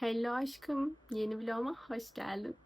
Hello aşkım, yeni vloguma hoş geldin.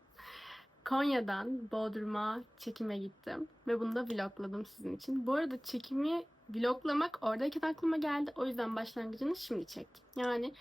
Konya'dan Bodrum'a çekime gittim ve bunu da vlogladım sizin için. Bu arada çekimi vloglamak oradayken aklıma geldi. O yüzden başlangıcını şimdi çektim. Yani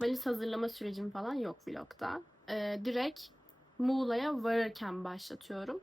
valiz hazırlama sürecim falan yok vlogda. Ee, direkt Muğla'ya varırken başlatıyorum.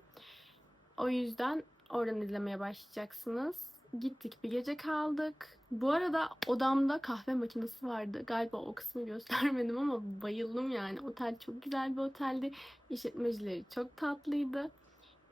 O yüzden oradan izlemeye başlayacaksınız. Gittik bir gece kaldık. Bu arada odamda kahve makinesi vardı. Galiba o kısmı göstermedim ama bayıldım yani. Otel çok güzel bir oteldi. İşletmecileri çok tatlıydı.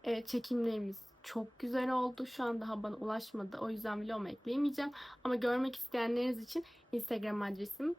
Ee, çekimlerimiz çok güzel oldu. Şu an daha bana ulaşmadı. O yüzden vloguma ekleyemeyeceğim. Ama görmek isteyenleriniz için Instagram adresim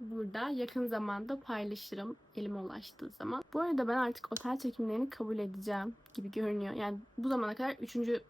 burada. Yakın zamanda paylaşırım elime ulaştığı zaman. Bu arada ben artık otel çekimlerini kabul edeceğim gibi görünüyor. Yani bu zamana kadar üçüncü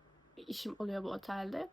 işim oluyor bu otelde.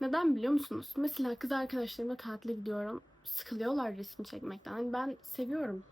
Neden biliyor musunuz? Mesela kız arkadaşlarımla tatile gidiyorum. Sıkılıyorlar resim çekmekten. Hani ben seviyorum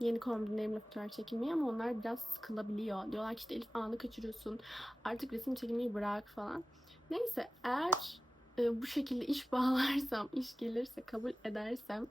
yeni kombinlerimle fotoğraf çekilmeyi ama onlar biraz sıkılabiliyor. Diyorlar ki işte Elif anı kaçırıyorsun. Artık resim çekilmeyi bırak falan. Neyse eğer e, bu şekilde iş bağlarsam, iş gelirse, kabul edersem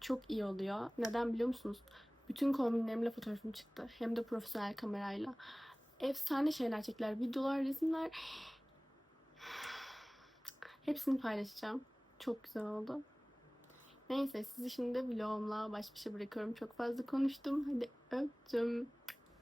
çok iyi oluyor. Neden biliyor musunuz? Bütün kombinlerimle fotoğrafım çıktı. Hem de profesyonel kamerayla. Efsane şeyler çektiler. Videolar, resimler. Hepsini paylaşacağım. Çok güzel oldu. Neyse sizi şimdi vlogumla baş başa bırakıyorum. Çok fazla konuştum. Hadi öptüm.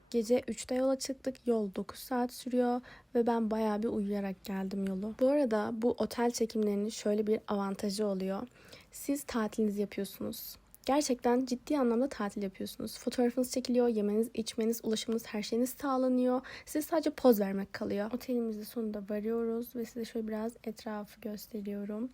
Gece 3'te yola çıktık. Yol 9 saat sürüyor ve ben bayağı bir uyuyarak geldim yolu. Bu arada bu otel çekimlerinin şöyle bir avantajı oluyor. Siz tatilinizi yapıyorsunuz. Gerçekten ciddi anlamda tatil yapıyorsunuz. Fotoğrafınız çekiliyor, yemeniz, içmeniz, ulaşımınız, her şeyiniz sağlanıyor. Size sadece poz vermek kalıyor. Otelimizde sonunda varıyoruz ve size şöyle biraz etrafı gösteriyorum.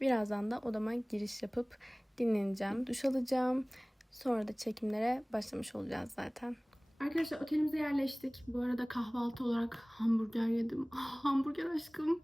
Birazdan da odama giriş yapıp dinleneceğim, duş alacağım. Sonra da çekimlere başlamış olacağız zaten. Arkadaşlar otelimize yerleştik. Bu arada kahvaltı olarak hamburger yedim. Ah, hamburger aşkım.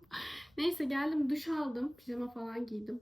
Neyse geldim duş aldım. Pijama falan giydim.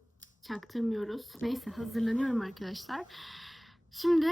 Çaktırmıyoruz. Neyse hazırlanıyorum arkadaşlar. Şimdi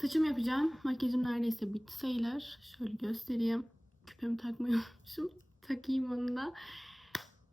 saçımı yapacağım. Makyajım neredeyse bitti sayılır. Şöyle göstereyim. Küpemi takmayı. Takayım onu da.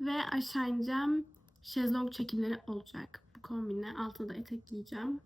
Ve aşağı ineceğim. Şezlong çekimleri olacak. Bu kombinle altına da etek giyeceğim.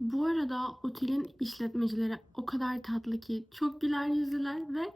Bu arada otelin işletmecileri o kadar tatlı ki çok güler yüzlüler ve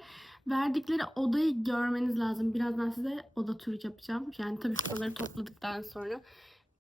verdikleri odayı görmeniz lazım. Birazdan size oda turu yapacağım. Yani tabii şuraları topladıktan sonra.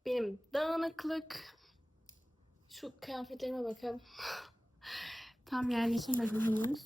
Benim dağınıklık. Şu kıyafetlerime bakın. Tam yerleşemedim henüz.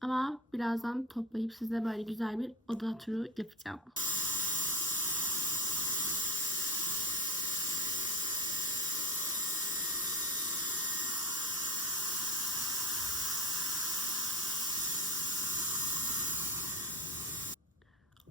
Ama birazdan toplayıp size böyle güzel bir oda turu yapacağım.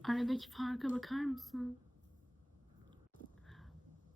Aradaki farka bakar mısın?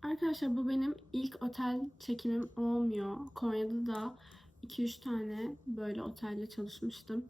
Arkadaşlar bu benim ilk otel çekimim olmuyor. Konya'da da 2-3 tane böyle otelde çalışmıştım.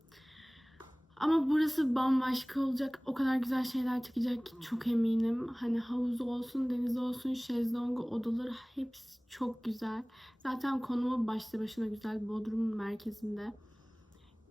Ama burası bambaşka olacak. O kadar güzel şeyler çıkacak ki çok eminim. Hani havuzu olsun, denizi olsun, şezlongu, odaları hepsi çok güzel. Zaten konumu başlı başına güzel. Bodrum'un merkezinde.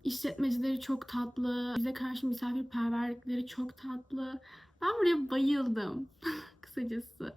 İşletmecileri çok tatlı. Bize karşı misafirperverlikleri çok tatlı. Ben buraya bayıldım. Kısacası.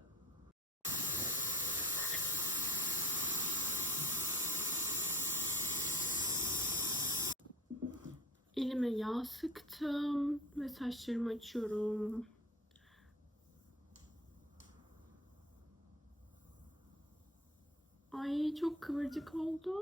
Elime yağ sıktım ve saçlarımı açıyorum. Ay çok kıvırcık oldu.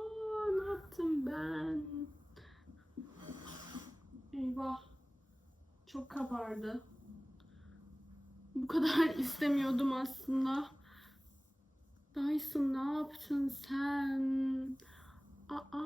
Ne yaptım ben? Eyvah. Çok kabardı. Bu kadar istemiyordum aslında. Dyson ne yaptın sen? Aa.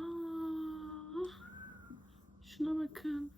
Şuna bakın.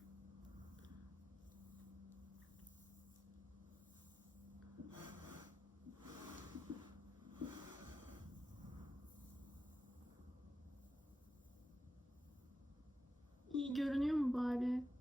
İyi görünüyor mu bari?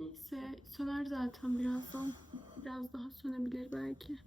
Neyse söner zaten birazdan. Biraz daha sönebilir belki.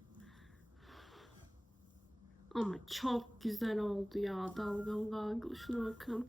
Ama çok güzel oldu ya dalgalı dalgalı. Şuna bakın.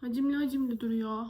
Hacimli hacimli duruyor.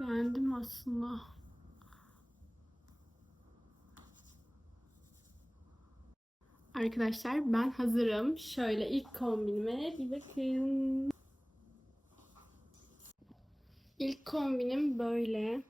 Beğendim aslında. Arkadaşlar ben hazırım. Şöyle ilk kombinime bir bakın. İlk kombinim böyle.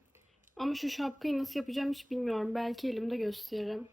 Ama şu şapkayı nasıl yapacağım hiç bilmiyorum. Belki elimde gösteririm.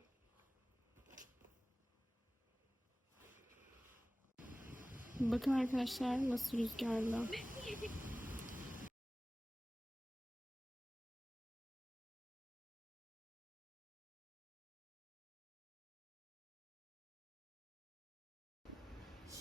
Bakın arkadaşlar nasıl rüzgarlı.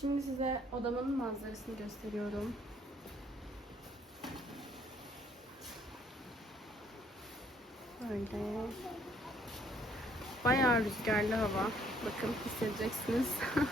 Şimdi size odamın manzarasını gösteriyorum. Böyle. Bayağı rüzgarlı hava. Bakın hissedeceksiniz.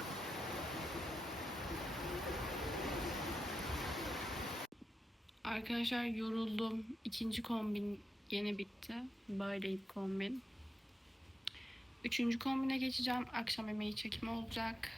Arkadaşlar yoruldum. İkinci kombin yeni bitti. Böyle ilk kombin. Üçüncü kombine geçeceğim. Akşam yemeği çekimi olacak.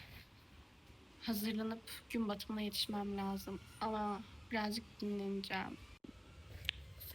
Hazırlanıp gün batımına yetişmem lazım. Ama birazcık dinleneceğim.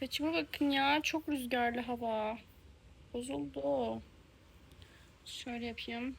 Saçıma bakın ya. Çok rüzgarlı hava. Bozuldu. Şöyle yapayım.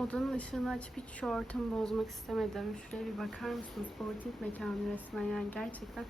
Odanın ışığını açıp hiç şu ortamı bozmak istemedim. Şuraya bir bakar mısınız? Overthink mekanı resmen yani gerçekten.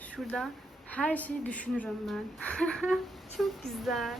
Şurada her şeyi düşünürüm ben. Çok güzel.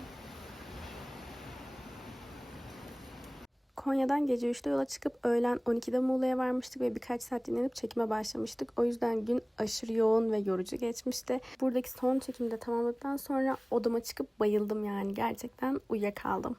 Konya'dan gece 3'te yola çıkıp öğlen 12'de Muğla'ya varmıştık ve birkaç saat dinlenip çekime başlamıştık. O yüzden gün aşırı yoğun ve yorucu geçmişti. Buradaki son çekimi de tamamladıktan sonra odama çıkıp bayıldım yani. Gerçekten uyuyakaldım.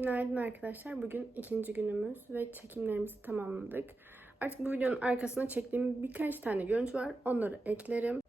Günaydın arkadaşlar. Bugün ikinci günümüz ve çekimlerimizi tamamladık. Artık bu videonun arkasına çektiğim birkaç tane görüntü var. Onları eklerim.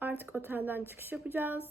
Artık otelden çıkış yapacağız.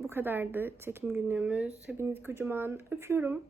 Bu kadardı çekim günlüğümüz. Hepinizi kocaman öpüyorum.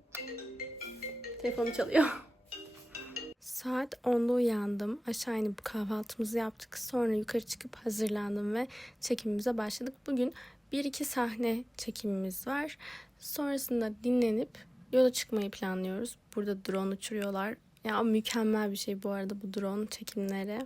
Telefonum çalıyor. Saat 10'da uyandım. Aşağı inip kahvaltımızı yaptık. Sonra yukarı çıkıp hazırlandım ve çekimimize başladık. Bugün 1-2 sahne çekimimiz var. Sonrasında dinlenip yola çıkmayı planlıyoruz. Burada drone uçuruyorlar. Ya mükemmel bir şey bu arada bu drone çekimleri.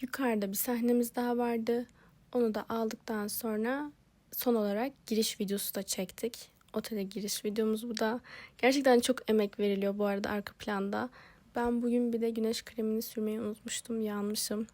Yukarıda bir sahnemiz daha vardı. Onu da aldıktan sonra son olarak giriş videosu da çektik. Otele giriş videomuz bu da. Gerçekten çok emek veriliyor bu arada arka planda. Ben bugün bir de güneş kremini sürmeyi unutmuştum. Yanmışım.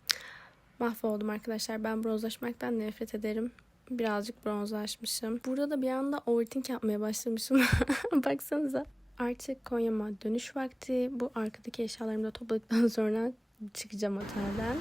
Mahvoldum arkadaşlar. Ben bronzlaşmaktan nefret ederim. Birazcık bronzlaşmışım. Burada da bir anda overthink yapmaya başlamışım. Baksanıza. Artık Konya'ma dönüş vakti. Bu arkadaki eşyalarımı da topladıktan sonra çıkacağım otelden.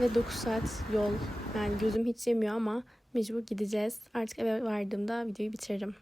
Ve 9 saat yol. Yani gözüm hiç yemiyor ama mecbur gideceğiz. Artık eve vardığımda videoyu bitiririm.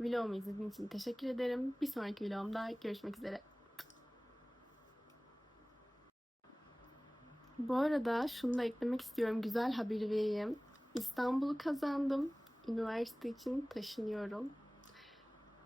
Vlogumu izlediğiniz için teşekkür ederim. Bir sonraki vlogumda görüşmek üzere. Bu arada şunu da eklemek istiyorum. Güzel haberi vereyim. İstanbul'u kazandım. Üniversite için taşınıyorum.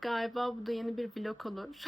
Galiba bu da yeni bir vlog olur.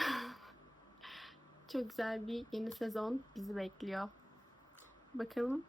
Çok güzel bir yeni sezon bizi bekliyor. Bakalım